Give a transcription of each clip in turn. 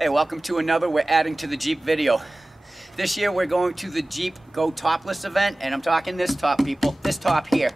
Hey, welcome to another We're Adding to the Jeep video. This year we're going to the Jeep Go Topless event, and I'm talking this top, people, this top here.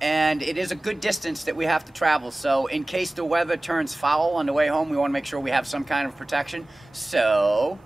And it is a good distance that we have to travel, so in case the weather turns foul on the way home, we want to make sure we have some kind of protection. So,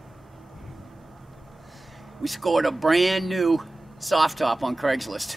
we scored a brand new soft top on Craigslist.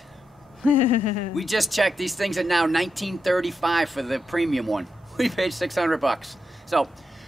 we just checked, these things are now 1935 for the premium one. We paid 600 bucks. So,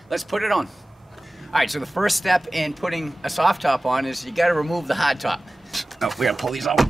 let's put it on. All right, so the first step in putting a soft top on is you gotta remove the hard top. Oh, we gotta pull these out.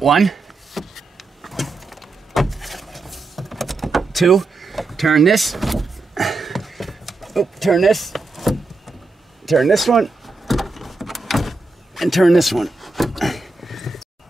One. Two. Turn this. Oh, turn this. Turn this one. And turn this one.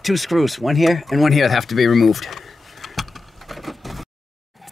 Two screws, one here and one here have to be removed.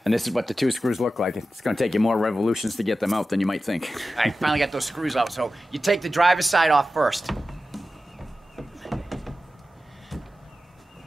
And this is what the two screws look like. It's gonna take you more revolutions to get them out than you might think. All right, finally got those screws out. So you take the driver's side off first.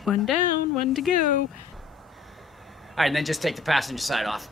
One down, one to go. All right, and then just take the passenger side off.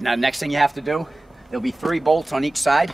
Now, next thing you have to do, there'll be three bolts on each side.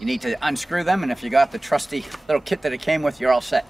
You need to unscrew them, and if you got the trusty little kit that it came with, you're all set.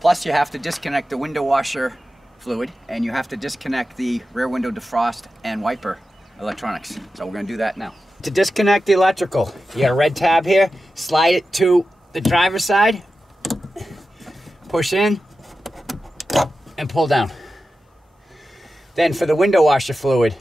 Plus, you have to disconnect the window washer fluid and you have to disconnect the rear window defrost and wiper electronics. So we're gonna do that now. To disconnect the electrical, you got a red tab here, slide it to the driver's side, push in, and pull down. Then for the window washer fluid,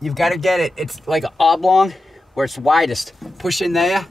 you've got to get it, it's like an oblong where it's widest. Push in there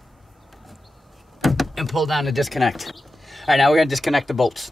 and pull down to disconnect. All right, now we're gonna disconnect the bolts.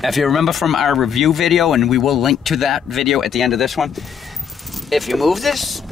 If you remember from our review video, and we will link to that video at the end of this one, if you move this,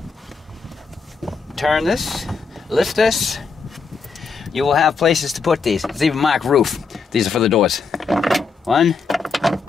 turn this, lift this, you will have places to put these. It's even marked roof. These are for the doors. One,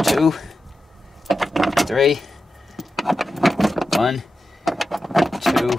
two, three, one, two,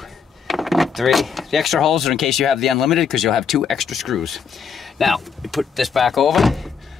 three. The extra holes are in case you have the unlimited because you'll have two extra screws. Now, you put this back over.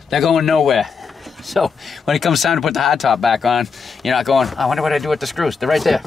They're going nowhere. So when it comes time to put the hard top back on, you're not going, I wonder what I do with the screws. They're right there.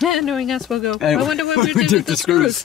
Knowing us, we'll go, I wonder what we did with the, screws.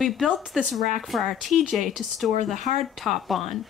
we built this rack for our TJ to store the hard top on.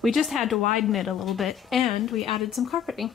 We just had to widen it a little bit and we added some carpeting.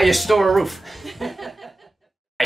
How you store a roof.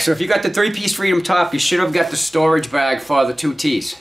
so if you got the three-piece Freedom top, you should have got the storage bag for the two T's.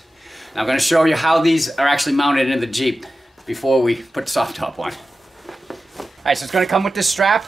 Now I'm going to show you how these are actually mounted in the Jeep before we put the soft top on. Alright, so it's going to come with this strap.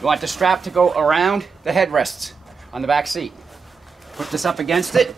You want the strap to go around the headrests on the back seat. Put this up against it.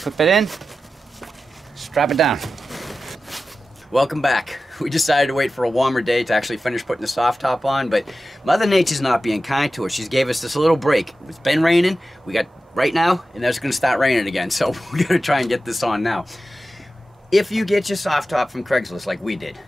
Clip it in. Strap it down. Welcome back. We decided to wait for a warmer day to actually finish putting the soft top on, but Mother Nature's not being kind to us. She's gave us this little break. It's been raining. We got right now, and going to start raining again. So we're to try and get this on now. If you get your soft top from Craigslist like we did,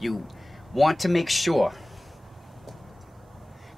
you want to make sure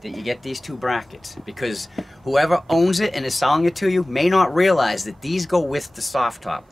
that you get these two brackets because whoever owns it and is selling it to you may not realize that these go with the soft top.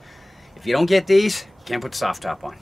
If you don't get these, you can't put the soft top on.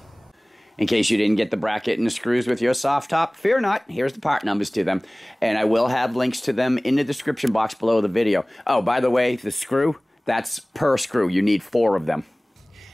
In case you didn't get the bracket and the screws with your soft top, fear not, here's the part numbers to them. And I will have links to them in the description box below the video. Oh, by the way, the screw, that's per screw. You need four of them.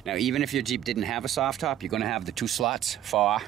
Now, even if your Jeep didn't have a soft top, you're gonna have the two slots for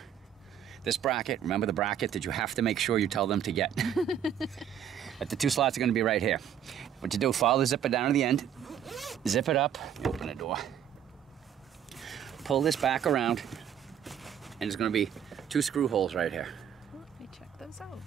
this bracket. Remember the bracket that you have to make sure you tell them to get. but the two slots are gonna be right here. What you do, follow the zipper down to the end, zip it up, open the door. Pull this back around, and there's going to be two screw holes right here. Let me check those out.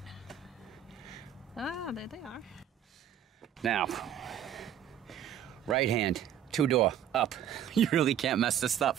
Ah, there they are. Now, right hand, two door, up. You really can't mess this up.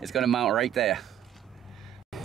It's going to mount right there. All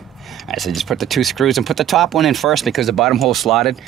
right, so just put the two screws and put the top one in first because the bottom hole slotted.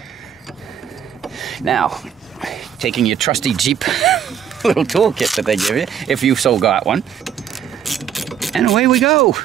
Now, taking your trusty Jeep little toolkit that they give you, if you so got one. And away we go.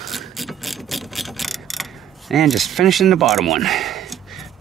And just finishing the bottom one.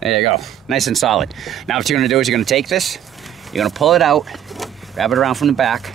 There you go, nice and solid. Now what you're gonna do is you're gonna take this, you're gonna pull it out, grab it around from the back,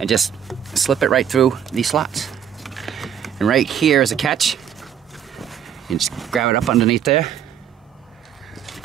and just slip it right through these slots. And right here is a catch. You just grab it up underneath there,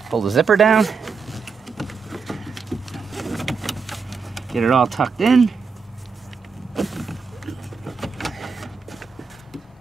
pull the zipper down, get it all tucked in.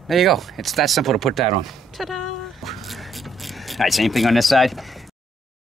There you go. It's that simple to put that on. Ta-da! All right, same thing on this side.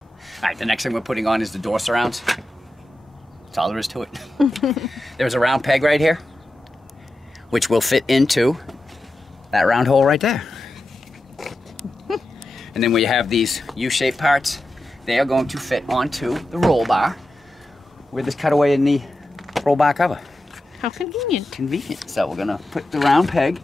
All right, the next thing we're putting on is the door surrounds. That's all there is to it. There's a round peg right here, which will fit into that round hole right there. and then we have these U-shaped parts. They are going to fit onto the roll bar with this cutaway in the roll bar cover. How convenient. Convenient. So we're gonna put the round peg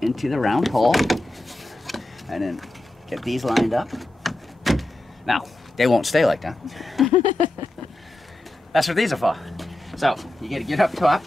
into the round hole and then Get these lined up. Now, they won't stay like that. That's what these are for. So, you gotta get up top,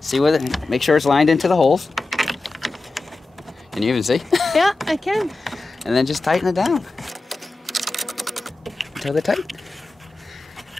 see whether, make sure it's lined into the holes. Can you even see? Yeah, I can. And then just tighten it down until they're tight.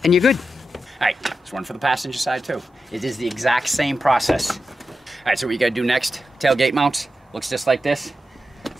And you're good. All right, there's one for the passenger side too. It is the exact same process. All right, so what you gotta do next, tailgate mounts, looks just like this.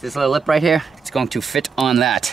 This little lip right here, it's going to fit on that.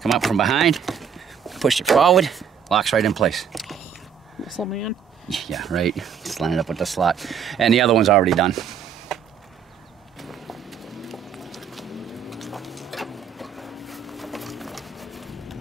Come up from behind, push it forward, locks right in place. Muscle man. Yeah, right. Just line it up with the slot. And the other one's already done.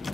All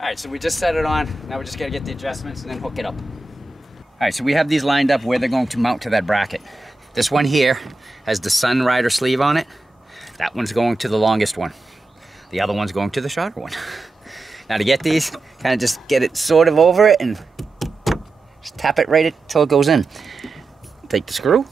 right, so we just set it on. Now we just gotta get the adjustments and then hook it up. All right, so we have these lined up where they're going to mount to that bracket. This one here has the Sunrider sleeve on it. That one's going to the longest one. The other one's going to the shorter one. Now to get these, kind of just get it sort of over it and just tap it right until it goes in. Take the screw,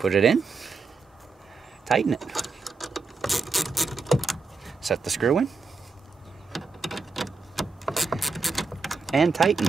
put it in, tighten it. Set the screw in, and tighten.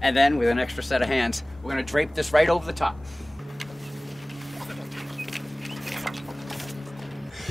And then with an extra set of hands, we're gonna drape this right over the top.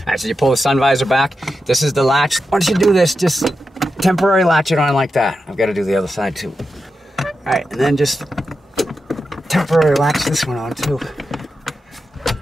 All right, so you pull the sun visor back. This is the latch. Once you do this, just temporary latch it on like that. I've got to do the other side too. All right, and then just temporary latch this one on too. All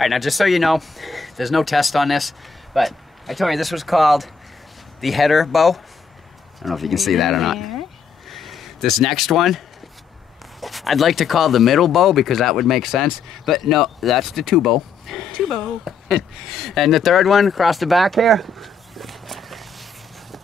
right, now just so you know, there's no test on this, but I told you this was called the header bow. I don't know if you can see that or not. This next one, I'd like to call the middle bow because that would make sense, but no, that's the two bow. Tubo. and the third one across the back here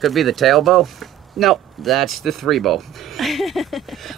could be the tail bow. No, that's the three bow.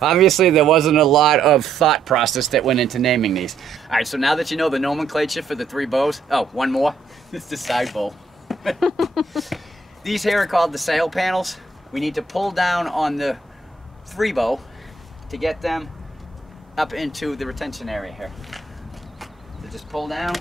Obviously, there wasn't a lot of thought process that went into naming these. All right, so now that you know the nomenclature for the three bows, oh, one more. It's the side bow. these here are called the sail panels. We need to pull down on the three bow to get them up into the retention area here. So just pull down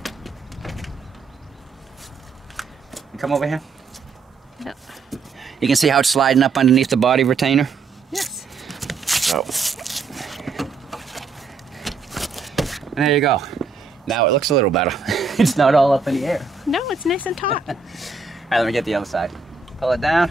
And come over here? No. You can see how it's sliding up underneath the body retainer? Yes. So. And there you go. Now it looks a little better. it's not all up in the air. No, it's nice and taut. all right, let me get the other side. Pull it down.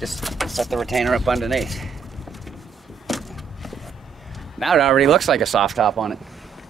Just set the retainer up underneath. Now it already looks like a soft top on it.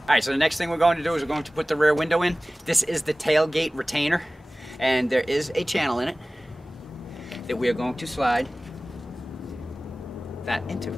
All right, so the next thing we're going to do is we're going to put the rear window in. This is the tailgate retainer and there is a channel in it that we are going to slide that into.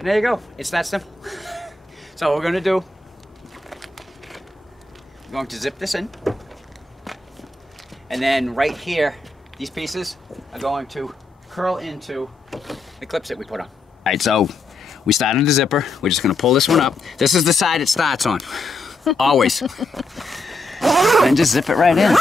And there you go. It's that simple. so what we're going to do, we're going to zip this in. And then right here, these pieces are going to curl into the clips that we put on. All right, so we started the zipper. We're just gonna pull this one up. This is the side it starts on, always. and just zip it right in.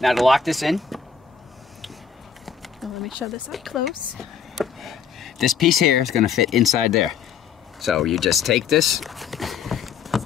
Now to lock this in, So let me show this up close. This piece here is gonna fit inside there. So you just take this.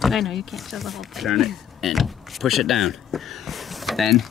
I know you can't show the whole thing. Turn it and push it down. Then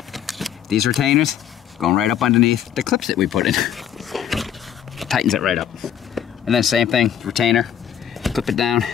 these retainers going right up underneath the clips that we put in. Tightens it right up. And then same thing, retainer, clip it down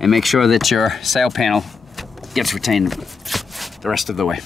and make sure that your sail panel gets retained the rest of the way.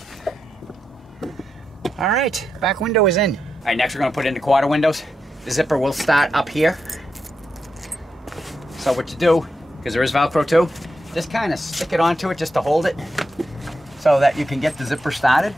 All right, back window is in. All right, next we're gonna put in the quarter windows. The zipper will start up here. So what you do, because there is Velcro too, just kind of stick it onto it just to hold it so that you can get the zipper started.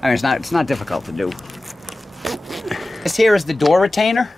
I mean, it's not, it's not difficult to do. This here is the door retainer.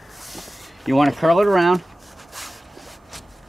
You want to curl it around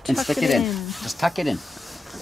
and Tuck stick it in. in. Just tuck it in.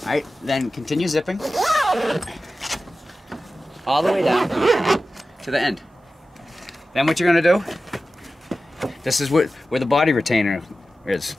All right, then continue zipping all the way down to the end. Then what you're gonna do, this is where, where the body retainer is.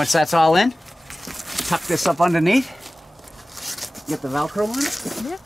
Once that's all in, tuck this up underneath. Get the Velcro on it. Yep.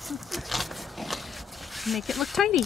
Make it look tiny.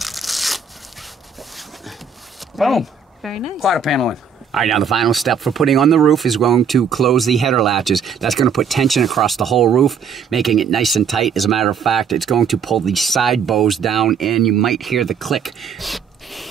Boom. Very nice. Quarter paneling. All right, now the final step for putting on the roof is going to close the header latches. That's going to put tension across the whole roof, making it nice and tight. As a matter of fact, it's going to pull the side bows down and you might hear the click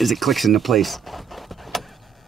as it clicks into place.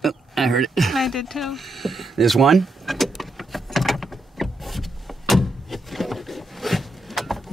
Oh, I heard it. I did too. This one.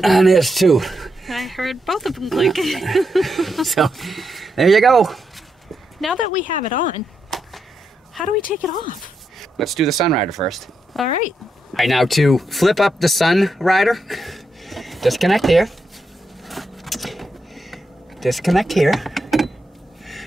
And there's two. I heard both of them click. So, there you go. now that we have it on, how do we take it off? Let's do the Sunrider first. All right. All right, now to flip up the Sun Rider, disconnect here. Disconnect here. And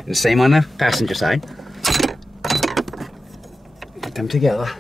the same on the passenger side. Them together.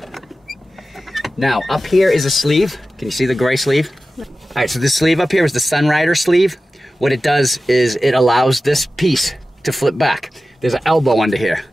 Now, up here is a sleeve. Can you see the gray sleeve? All right, so this sleeve up here is the Sunrider sleeve. What it does is it allows this piece to flip back. There's an elbow under here.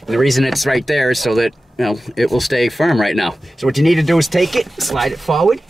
And the reason it's right there is so that, you know, it will stay firm right now. So what you need to do is take it, slide it forward,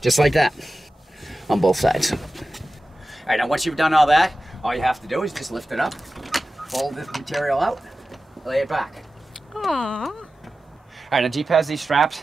just like that, on both sides. All right, now once you've done all that, all you have to do is just lift it up, fold this material out, lay it back. Aww. All right, now Jeep has these straps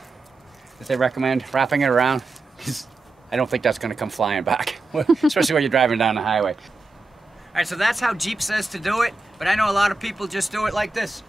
that they recommend wrapping it around because I don't think that's going to come flying back, especially when you're driving down the highway. All right, so that's how Jeep says to do it, but I know a lot of people just do it like this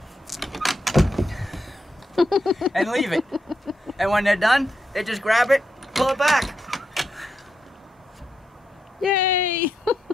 and leave it. And when they're done, they just grab it, pull it back. Yay!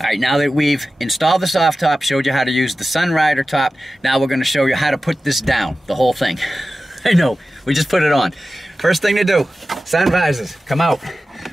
All right, now that we've installed the soft top, showed you how to use the Sunrider top, now we're gonna show you how to put this down, the whole thing. I know, we just put it on. First thing to do, sun visors, come out.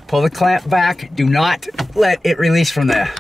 Pull the clamp back, do not let it release from there.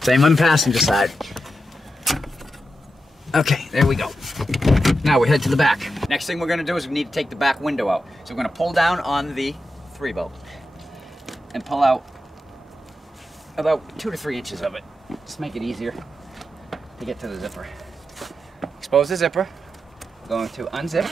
Same on the passenger side. Okay, there we go. Now we head to the back. Next thing we're gonna do is we need to take the back window out. So we're gonna pull down on the three bow and pull out about two to three inches of it. Just make it easier to get to the zipper. Expose the zipper. Going to unzip.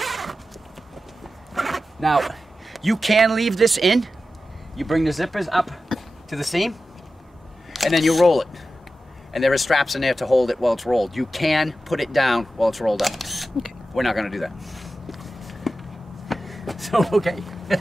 Now, you can leave this in. You bring the zippers up to the seam, and then you roll it. And there are straps in there to hold it while it's rolled. You can put it down while it's rolled up. Okay. We're not gonna do that. So, okay.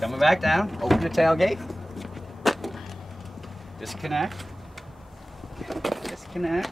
Coming back down, open the tailgate. Disconnect. Disconnect.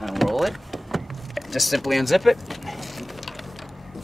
Unroll it. Just simply unzip it.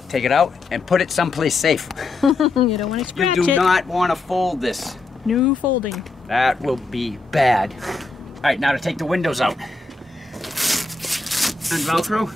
Take it out and put it someplace safe. you don't want to scratch it. You do it. not want to fold this. New folding. That will be bad. All right, now to take the windows out. And Velcro.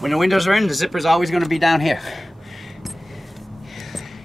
When the windows are in, the zipper's always going to be down here.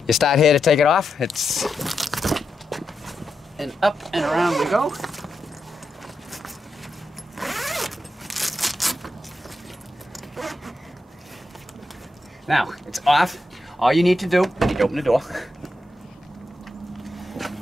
You start here to take it off. It's and up and around we go. Now it's off. All you need to do, to open the door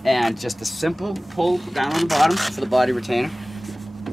and just a simple pull down on the bottom for the body retainer.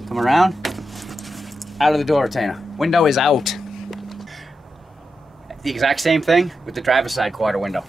Come around, out of the door retainer. Window is out. The exact same thing with the driver's side quarter window.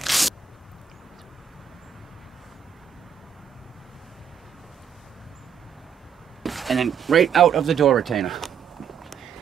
Then right out of the door retainer.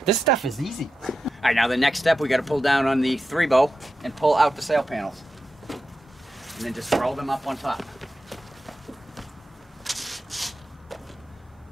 This stuff is easy. All right, now the next step, we gotta pull down on the three bow and pull out the sail panels. And then just roll them up on top.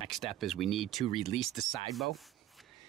Next step is we need to release the side bow.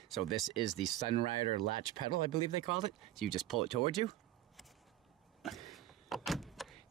So this is the Sunrider latch pedal, I believe they called it. So you just pull it towards you. Did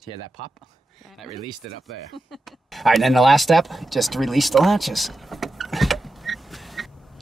you hear that pop? I released it up there. All right, and then the last step, just release the latches.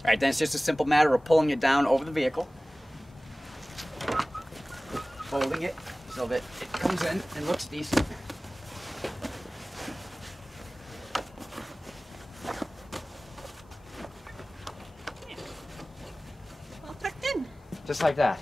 All right, then it's just a simple matter of pulling it down over the vehicle, folding it so that it comes in and looks decent. All tucked in. Just like that.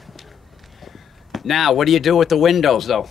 Now, what do you do with the windows, though?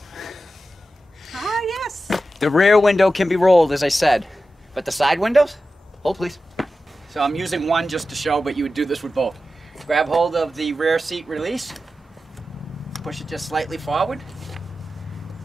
Ah, yes. The rear window can be rolled, as I said, but the side windows? Hold, please. So I'm using one just to show, but you would do this with both. Grab hold of the rear seat release, push it just slightly forward,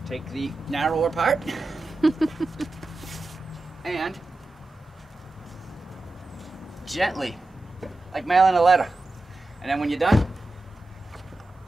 take the narrower part, and gently, like mailing a letter. And then when you're done,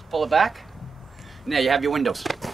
pull it back, and there you have your windows. All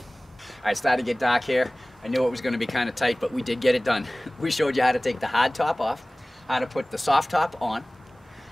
right, it's starting to get dark here. I knew it was going to be kind of tight, but we did get it done. We showed you how to take the hard top off, how to put the soft top on,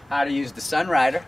how to use the Sunrider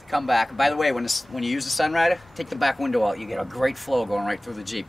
to come back. By the way, when, this, when you use the Sunrider, take the back window out. You get a great flow going right through the Jeep.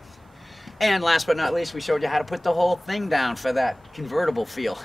And last but not least, we showed you how to put the whole thing down for that convertible feel.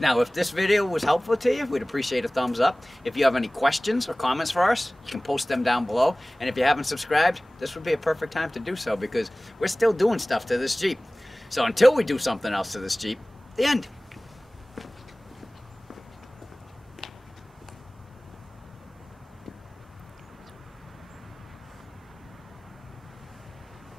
Now, if this video was helpful to you, we'd appreciate a thumbs up. If you have any questions or comments for us, you can post them down below. And if you haven't subscribed, this would be a perfect time to do so because we're still doing stuff to this Jeep. So until we do something else to this Jeep, the end.